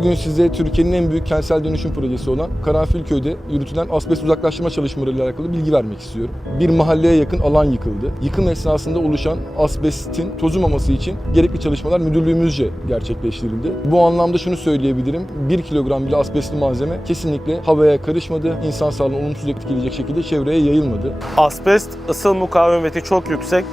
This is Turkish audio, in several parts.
Bugün size Türkiye'nin en büyük kentsel dönüşüm projesi olan Karanfilköy'de yürütülen asbest uzaklaştırma çalışmalarıyla alakalı bilgi vermek istiyorum. Bir mahalleye yakın alan yıkıldı. Yıkım esnasında oluşan asbestin tozumaması için gerekli çalışmalar müdürlüğümüzce gerçekleştirildi. Bu anlamda şunu söyleyebilirim. 1 kilogram bile asbestli malzeme kesinlikle havaya karışmadı. İnsan sağlığına olumsuz etkileyecek şekilde çevreye yayılmadı. Asbest ısı mukavemeti çok yüksek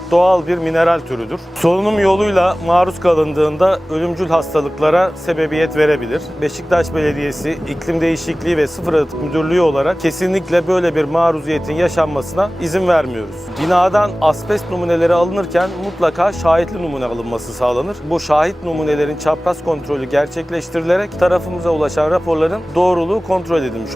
doğal bir mineral türüdür. Solunum yoluyla maruz kalındığında ölümcül hastalıklara sebebiyet verebilir. Beşiktaş Belediyesi İklim Değişikliği ve Sıfır Atık Müdürlüğü olarak kesinlikle böyle bir maruziyetin yaşanmasına izin vermiyoruz. Binadan asbest numuneleri alınırken mutlaka şahitli numune alınması sağlanır. Bu şahit numunelerin çapraz kontrolü gerçekleştirilerek tarafımıza ulaşan raporların doğruluğu kontrol edilmiş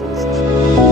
olur.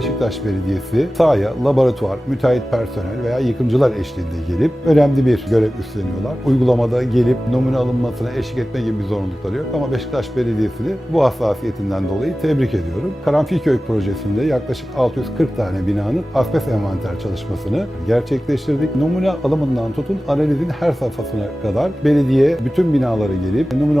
Beşiktaş Belediyesi sahaya laboratuvar, müteahhit personel veya yıkımcılar eşliğinde gelip önemli bir görev üstleniyorlar. Uygulamada gelip numune alınmasına eşlik etme gibi bir zorunlulukları yok ama Beşiktaş Belediyesi'ni bu hassasiyetinden dolayı tebrik ediyorum. Karanfilköy projesinde yaklaşık 640 tane binanın asbest envanter çalışmasını gerçekleştirdik. Numune alımından tutun analizin her safhasına kadar belediye bütün binalara gelip numune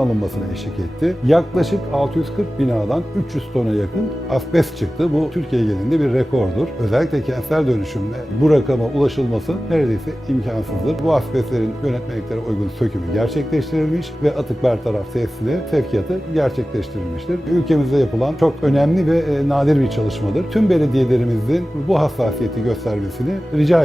alınmasına eşlik etti. Yaklaşık 640 binadan 300 tona yakın asbest çıktı. Bu Türkiye genelinde bir rekordur. Özellikle kentsel dönüşümde bu rakama ulaşılması neredeyse imkansızdır. Bu asbestlerin yönetmeliklere uygun sökümü gerçekleştirilmiş ve atık bertaraf tesisine sevkiyatı gerçekleştirilmiştir. Ülkemizde yapılan çok önemli ve e, nadir bir çalışmadır. Tüm belediyelerimizin bu hassasiyeti göstermesini rica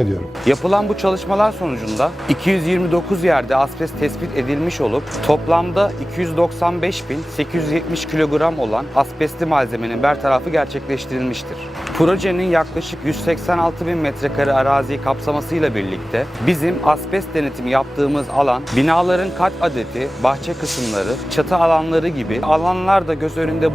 ediyorum. Yapılan bu çalışmalar sonucunda 229 yerde asbest tespit edilmiş olup toplamda 295.870 kilogram olan asbestli malzemenin bertarafı gerçekleştirilmiştir. Projenin yaklaşık 186 bin metrekare araziyi kapsamasıyla birlikte bizim asbest denetimi yaptığımız alan binaların kat adeti, bahçe kısımları, çatı alanları gibi alanlar da göz önünde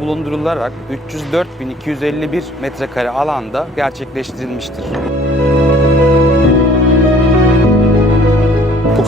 bulundurularak 304.251 metrekare alanda gerçekleştirilmiştir.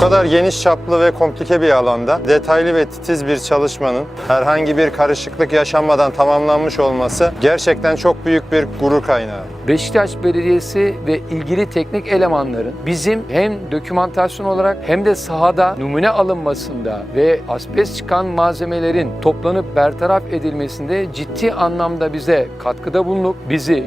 Kadar geniş çaplı ve komplike bir alanda detaylı ve titiz bir çalışmanın herhangi bir karışıklık yaşanmadan tamamlanmış olması gerçekten çok büyük bir gurur kaynağı. Beşiktaş Belediyesi ve ilgili teknik elemanların bizim hem dokümantasyon olarak hem de sahada numune alınmasında ve asbest çıkan malzemelerin toplanıp bertaraf edilmesinde ciddi anlamda bize katkıda bulunup bizi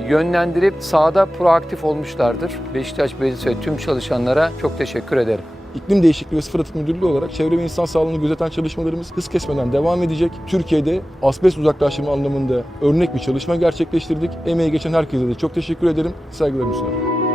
yönlendirip sahada proaktif olmuşlardır. Beşiktaş Belediyesi ve tüm çalışanlara çok teşekkür ederim. İklim Değişikliği ve Sıfır Atık Müdürlüğü olarak çevre ve insan sağlığını gözeten çalışmalarımız hız kesmeden devam edecek. Türkiye'de asbest uzaklaştırma anlamında örnek bir çalışma gerçekleştirdik. Emeği geçen herkese de çok teşekkür ederim. Saygılarımı sunarım.